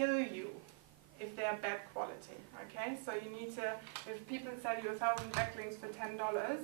kill you if they are bad quality. Okay, so you need to. If people sell you a thousand backlinks for ten dollars,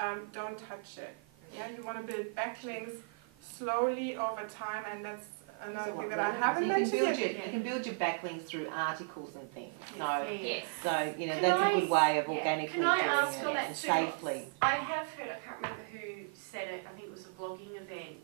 um, don't touch it. Yeah, you want to build backlinks slowly over time, and that's another So thing what, that I haven't You can mentioned build yet. your, you can build your backlinks through articles and things, so, Yes. so, you know, Can that's I a good way of yeah. organically Can I doing ask it on that and too? safely. I have heard, I can't remember who said it, I think it was a blogging event,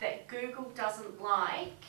that Google doesn't like,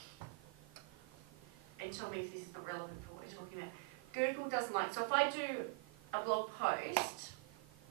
and tell me if this is not relevant for what you're talking about. Google doesn't like, so if I do a blog post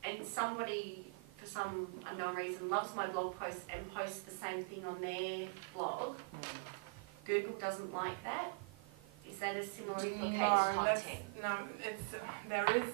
and somebody, for some unknown reason, loves my blog post and posts the same thing on their blog, Google doesn't like that? Is that a similar implication? No, that's, no, it's, there is,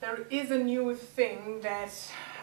there is a new thing that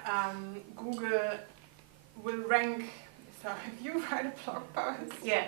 um, Google will rank, so if you write a blog post, Yeah,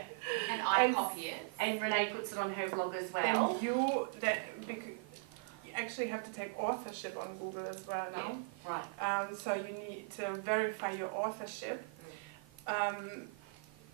And I And- copy it. and Renee puts it on her blog as well. then you, that, bec- you actually have to take authorship on Google as well now. Right. Um, so you need to verify your authorship. Um,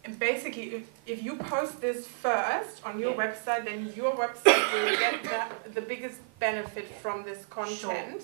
and basically, if, if you post this first on your Yeah. website, then your website will get the, the biggest benefit from this content.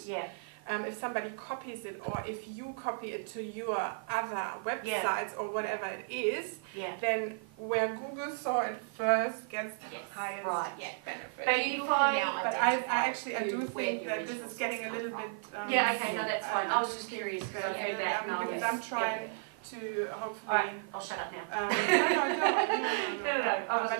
Sure, Yeah, Um, if somebody copies it, or if you copy it to your other websites or whatever it is, yeah. then where Google saw it first gets the Yes. highest Right, yeah. benefit. But You if can I- But I, I actually, I do think that this is getting a little came bit. Um, Yeah, okay, no, that's fine. I was just curious because I heard that. Um, because I'm trying yeah. to hopefully. All right, I'll shut up now. Um, no, no, don't. No, no, no. No, no, no, I wasn't-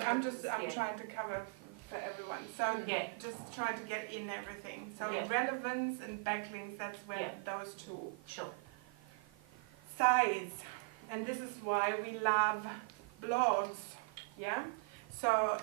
But I'm just, I'm yeah. trying to cover f- for everyone. So Yeah. just trying to get in everything. So Yeah. relevance and backlinks, that's where Yeah. those two. Sure. Size, and this is why we love blogs. Yeah. So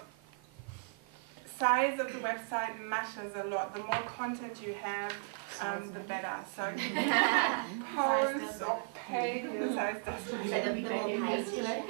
size of the website matters a lot. The more content you have, um, the better. So posts or pages, size doesn't So the, more pages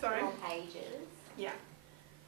Sorry. more pages. Yeah.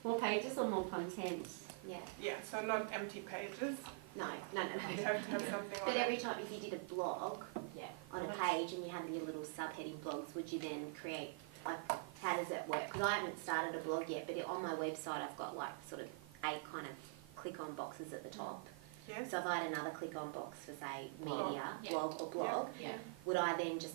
More pages or more content? Yeah. Yeah. So not empty pages. No, no, no. You have to have something on But it. every time, if you did a blog Yeah. on a page and you had your little subheading blogs, would you then create, like, how does that work? Because I haven't started a blog yet, but on my website I've got like sort of eight kind of click-on boxes at the top. Yes. So if I had another click-on box for say Blog. media, Yeah. blog or blog, Yeah. would I then just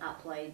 upload,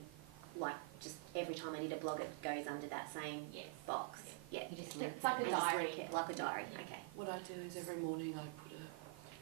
like, just every time I need a blog it goes under that same Yes. box? Yeah. You just It's like a diary. link Like a diary, okay. What I do is every morning I put a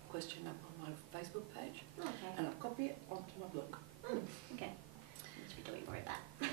question up on my Facebook page oh, Okay. and I copy it onto my blog. Hmm, okay. Which we don't worry about.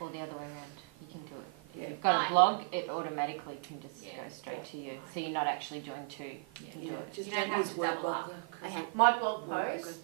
Or the other way around, you can do it. Yeah. If you've got Right. a blog, it automatically can just Yeah. go straight to you. So you're not actually doing two, you can do Yeah, it. just You don't don't have to double up. Okay. My blog word posts,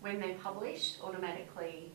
when they're published, automatically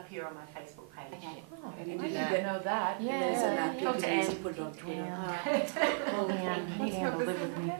appear on my Facebook page. Okay. Oh, oh And you I didn't didn't even know that. Yeah. And there's an app you Talk to can use to put it on Twitter. Yeah. Oh, man, you have to live with me.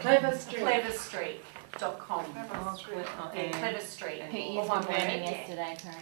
Clever oh, Street. Clever Street. Yeah, Clever Street. Pete All used one my yeah. yesterday, Karen.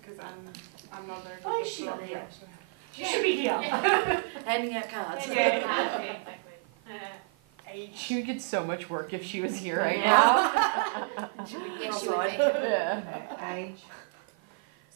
Because I'm, I'm not very good Oh, at is she not here? actually. You should be here. Handing out cards. Yeah. Yeah, exactly. Uh, age. would get so much work if she was here right now. Yeah, she would be. Yeah. Age.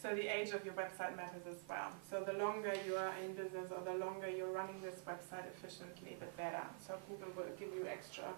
So the age of your website matters as well. So the longer you are in business or the longer you're running this website efficiently, the better. So Google will give you extra,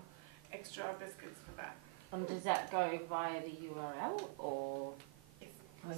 extra biscuits for that. And does that go via the URL or? Yes.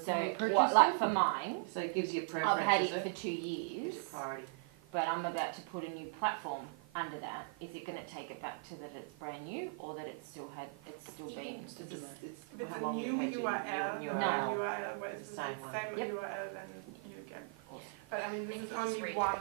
So, what, like for mine, So it gives you I've had preferences, it for two years. Gives you priority. But I'm about to put a new platform under that. Is it going to take it back to that it's brand new, or that it's still had it's still been? It's, it's, it's If it's a new you had your URL, new the No. URL where it's the Same same, one. same Yep. URL, then you get. Awesome. But I mean, this is you can just only one,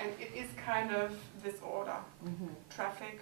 and it is kind of this order. Mm-hmm. Traffic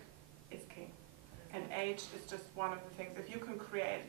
is king, and age is just one of the things. If you can create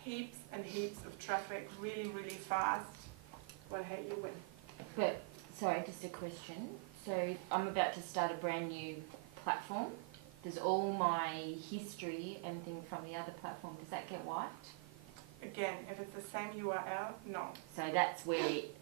heaps and heaps of traffic really, really fast, well, hey, you win. But sorry, just a question. So I'm about to start a brand new platform. Does all my history and thing from the other platform does that get wiped? Again, if it's the same URL, no. So that's where it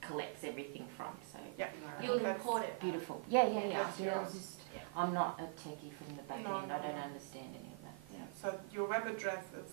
collects everything from. So Yeah. You'll import it. beautiful. Yeah, yeah, yeah. Yeah, I was just, Yeah. I'm not a techie from the back No, end. no, I don't no. understand any of that. Yeah. So your web address is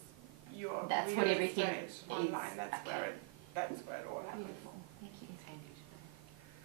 your That's real what everything is. online. That's Okay. where it. That's where it all happens. Beautiful. Thank you. It's handy to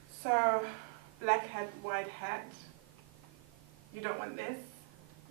So black hat, white hat. You don't want this.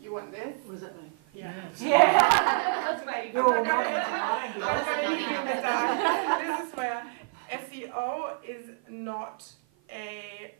You want this. What does that mean? Yeah. That's where you I'm not gonna- I'm gonna leave you in the dark. This is where SEO is not a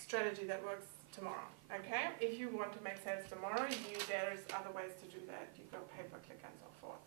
strategy that works tomorrow. Okay? If you want to make sales tomorrow, you there's other ways to do that. You go pay per click and so forth.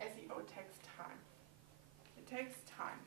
SEO takes time. It takes time.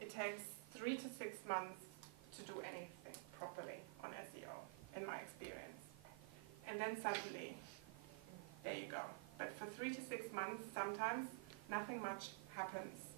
It takes three to six months to do anything properly on SEO, in my experience. And then suddenly, there you go. But for three to six months, sometimes nothing much happens.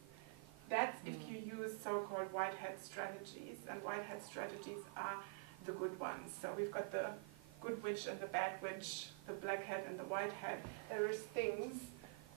That's if mm. you use so-called white hat strategies, and white hat strategies are the good ones. So we've got the good witch and the bad witch, the black hat and the white hat. There is things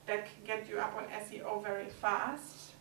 that can get you up on SEO very fast,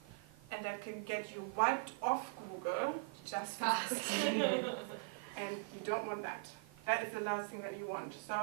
and that can get you wiped off Google just fast. and you don't want that. That is the last thing that you want. So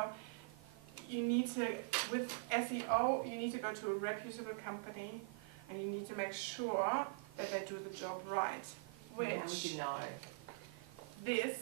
you need to, with SEO, you need to go to a reputable company and you need to make sure that they do the job right. Which know? this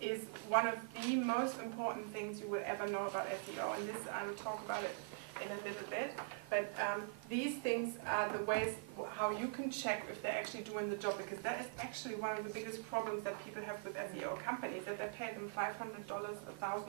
is one of the most important things you will ever know about SEO, and this I will talk about it in a little bit. But um, these things are the ways how you can check if they're actually doing the job, because that is actually one of the biggest problems that people have with SEO companies, that they pay them $500, 1,000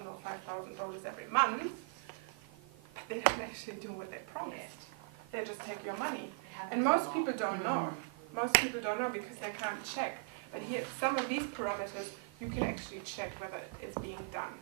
or $5,000 every month, but they don't actually do what they promised. They just take your money. And most people don't know. Most people don't know because they can't check. But here, some of these parameters, you can actually check whether it's being done.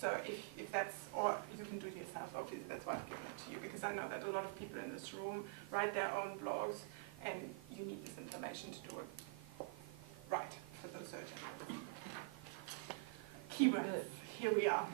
So if, if that's, or you can do it yourself, obviously, that's why I've given it to you, because I know that a lot of people in this room write their own blogs, and you need this information to do it right for the search engine. Keywords, here we are.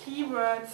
Keywords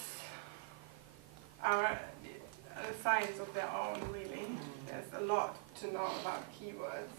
are a science of their own, really. There's a lot to know about keywords.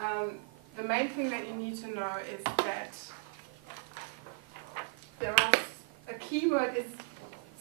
Um, the main thing that you need to know is that there are, a keyword is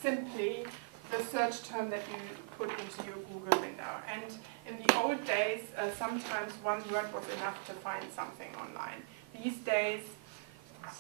simply the search term that you put into your Google window. And in the old days, uh, sometimes one word was enough to find something online. These days,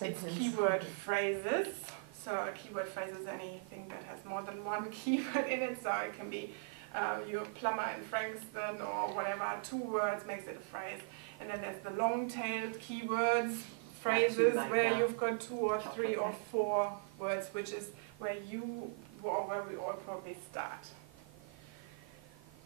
it's keyword phrases. So a keyword phrase is anything that has more than one keyword in it. So it can be uh, you're plumber in Frankston or whatever. Two words makes it a phrase. And then there's the long-tailed keywords, phrases like where that. you've got two or three or four words, which is where you or where we all probably start.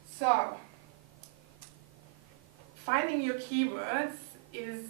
So finding your keywords is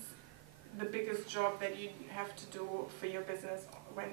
the biggest job that you have to do for your business when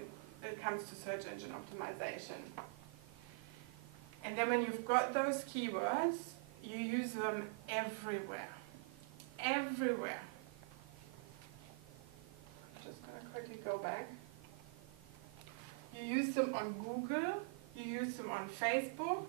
it comes to search engine optimization. And then when you've got those keywords, you use them everywhere. Everywhere. I'm just gonna quickly go back. You use them on Google, you use them on Facebook,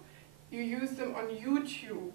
you use them on YouTube.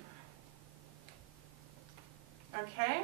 Okay?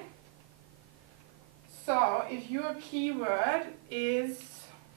So if your keyword is,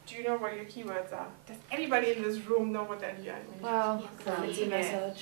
do you know what your keywords are? Does anybody in this room know what that is? Well, Pregnancy yeah. massage.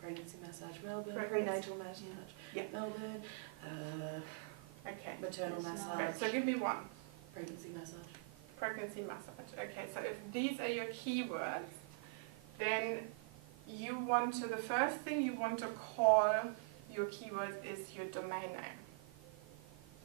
Pregnancy massage Melbourne. Pregnancy. Prenatal massage Yeah. Melbourne. Uh, Okay. maternal It's not- Right, massage. so give me one. Pregnancy massage. Pregnancy massage. Okay, so if these are your keywords, then you want to, the first thing you want to call your keywords is your domain name.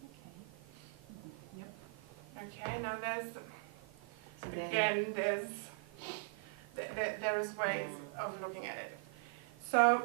Okay, Yep. Okay, now there's, So again, there's, there, there- there is ways of looking at it. So,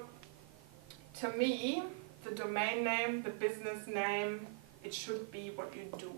to me, the domain name, the business name, it should be what you do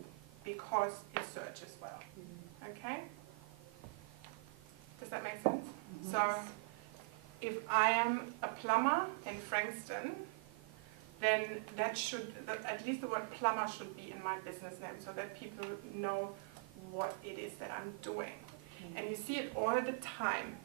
because it searches well. Mm-hmm. Okay? Does that make sense? Mm-hmm. So, if I am a plumber in Frankston, then that should, that at least the word plumber should be in my business name so that people know what it is that I'm doing. Mm-hmm. And you see it all the time,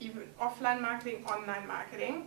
even offline marketing, online marketing.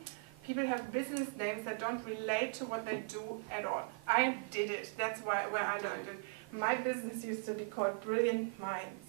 People have business names that don't relate to what they do at all. I did it. That's why where I learned it. My business used to be called Brilliant Minds.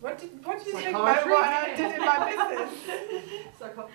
What did what do you think my, Psychiatry? what I did in my business? Psychology.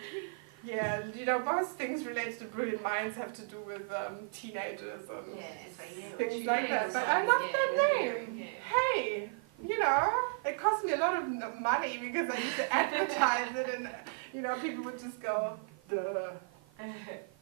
Yeah, you know, most things related to brilliant minds have to do with um, teenagers and Yeah, things like you that. But I love yeah, that name. yeah. Hey, you know, it cost me a lot of money because I used to advertise it, and you know, people would just go, duh.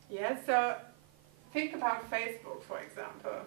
Yeah, so think about Facebook, for example.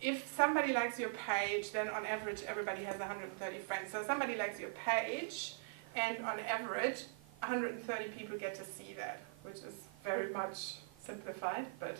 If somebody likes your page, then on average everybody has 130 friends. So somebody likes your page, and on average 130 people get to see that, which is very much simplified, but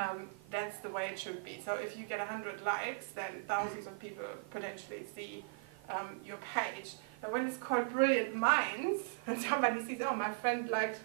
um, that's the way it should be. So if you get 100 likes, then thousands of people potentially see um, your page. And when it's called Brilliant Minds, and somebody sees, oh, my friend liked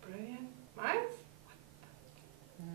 Brilliant Minds? Hmm.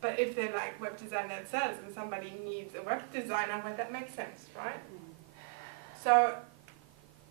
But if they're like web design themselves and somebody needs a web designer, well, that makes sense, right? Hmm. So,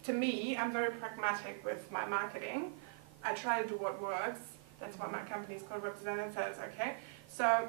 to me, I'm very pragmatic with my marketing. I try to do what works. That's why my hmm. company is called Web Design and Sales, okay? So,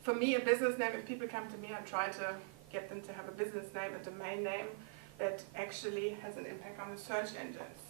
for me, a business name, if people come to me, I try to get them to have a business name, a domain name that actually has an impact on the search engines.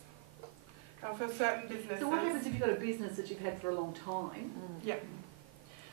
Now, for certain businesses, So what happens if you've got a business that you've had for a long time? Mm. Yeah.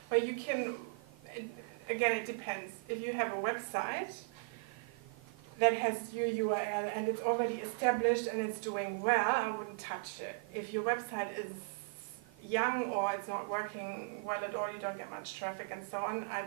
But you can, it, again, it depends. If you have a website that has your URL and it's already established and it's doing well, I wouldn't touch it. If your website is young or it's not working well at all, you don't get much traffic and so on, I'd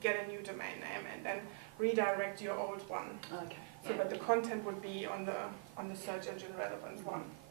get a new domain name and then redirect your old one. Okay. So that the content would be on the on the search engine relevant one. Mm-hmm.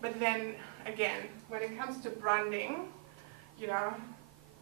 But then again, when it comes to branding, you know,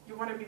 you want to be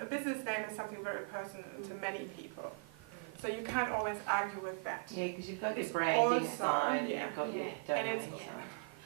a business name is something very personal to mm. many people. Mm. So you can't always argue with that. Yeah, because you've got your branding also- side and yeah. you've got your Yeah. And domain it's- side.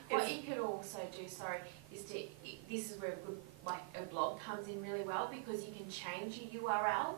What It's- you could also do, sorry, is to, this is where a good, like, a blog comes in really well, because you can change your URL.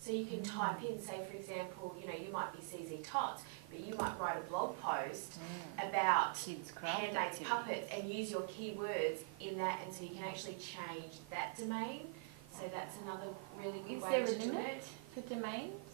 So you can type in, say, for example, you know, you might be CZ Tots, but you might write a blog post mm. about Kids handmade puppets and use your keywords in that, and so you can actually change that domain. So that's another really good Is way there a to do limit? it. For domains?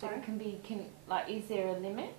So Sorry? it can be, can, like, is there a limit?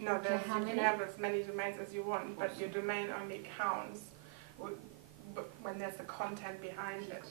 No, there's, you can have as many domains as you want, but your domain only counts w- w- when there's the content behind it.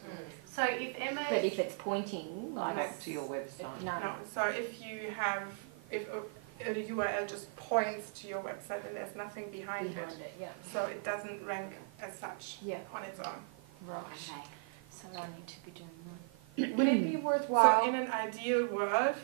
So if Emma, But if it's pointing, like, Back to your website. no. No, so if you have, if a, a URL just points to your website and there's nothing behind, Behind it, it, yeah. so it doesn't rank as such Yeah, on its own. right. Okay. So I need to be doing that. Would it be worthwhile? So in an ideal world,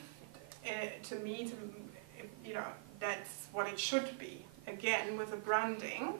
uh, to me, to you know, that's what it should be. Again, with the branding,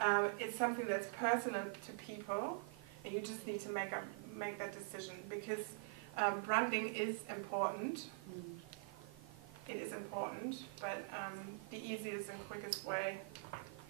um, it's something that's personal to people, and you just need to make a, make that decision because um, branding is important. It is important, but um, the easiest and quickest way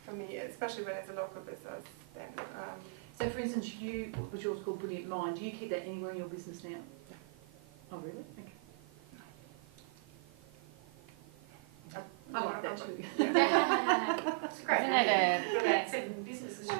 for me, especially when it's a local business, then um, So for instance, you, what was yours called Brilliant Mind, do you keep that anywhere in your business now? Oh, really? Okay. I like that too. it's a great Isn't name. it Got about seven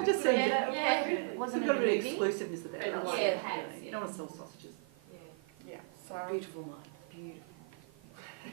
businesses. I'm just Yeah, saying, that- yeah. yeah. Wasn't You've got a a bit of exclusiveness about it. I It like was. it. Yeah. You don't want to sell sausages. Yeah. yeah. So Beautiful mind. Beautiful.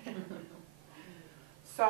so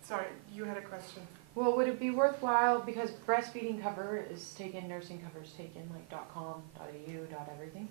sorry, you had a question. Well, would it be worthwhile because breastfeeding cover is taken, nursing covers taken, like dot com, dot au, dot everything,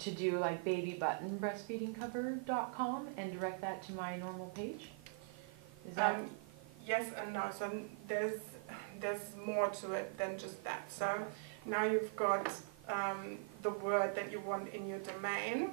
to do like baby button breastfeeding cover dot com and direct that to my normal page? Is that Um, yes and no. So there's there's more to it than just that. So now you've got um, the word that you want in your domain,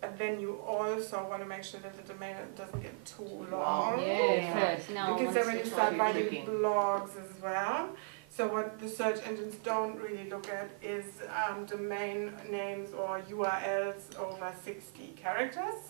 but then you also want to make sure that the domain doesn't get too long. Yeah, first, no because then when wants you start writing clicking. blogs as well. So what the search engines don't really look at is um, domain names or URLs over 60 characters.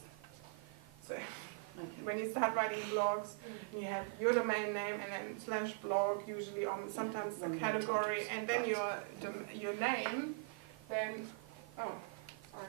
So Okay. when you start writing blogs, you have your domain name and then slash blog, usually on sometimes the One category, and then your dom- your name. Then oh, sorry.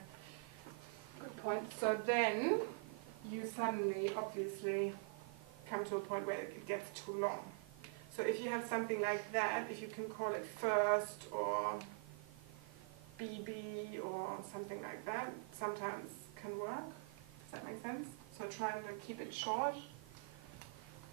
Good point. So then you suddenly, obviously, come to a point where it gets too long. So if you have something like that, if you can call it first or BB or something like that, sometimes can work. Does that make sense? So trying to keep it short.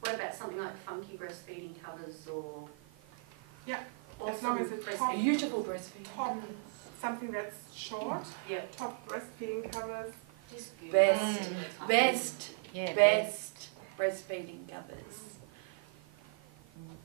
What about something like funky breastfeeding covers or? Yeah, Awesome as long as it's breastfeeding- Beautiful breastfeeding. top, something that's short, Yeah. top breastfeeding covers. Just Best, it. best, Yeah, best breastfeeding covers. Mm.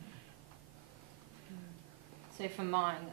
So for mine,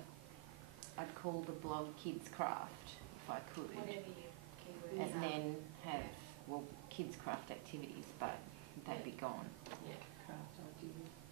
I'd call the blog Kids Craft if I could, Whatever you keyword and then have well Kids Craft activities, but they'd be gone. Yeah.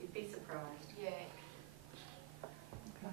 You'd be surprised. Yeah.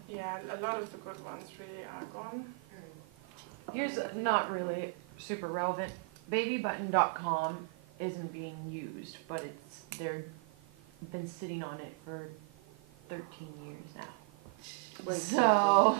Yeah, a lot of the good ones really are gone. Hmm. Here's not really super relevant. Babybutton.com isn't being used, but it's they're been sitting on it for 13 years now. So,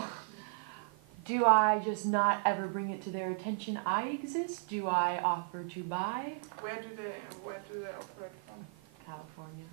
do I just not ever bring it to their attention? I exist. Do I offer to buy? Where do they, where do they operate from? California,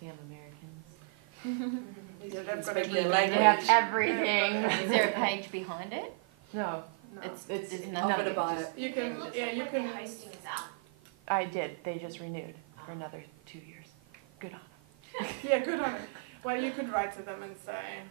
damn Americans. Yeah, they've got Speak everything. They have everything. Is there a page behind it? No, No. it's it's There's I'm nothing. gonna buy it. You can, looks yeah, like you can, the hosting is up. I did. They just renewed ah. for another two years. Good on. 'em. yeah, good on it. Well, you could write to them and say.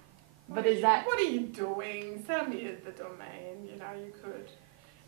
But is you- that- What are you doing? Sell me the domain, you know, you could.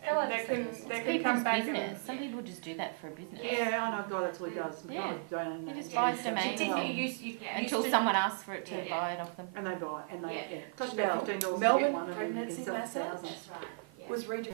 And it they can, they It's can come back business. and. Some people just do that for a business. Yeah, I know a guy, that's what he mm, does. Yeah. I don't know. He just Yeah. buys You domains you used, you Yeah. until used someone asks for it to Yeah. buy it off them. And they buy it, and they, Yeah. yeah. Costs about fifteen dollars to Melbourne get one, and then you Pregnancy can it Massage? That's right, yeah. Was read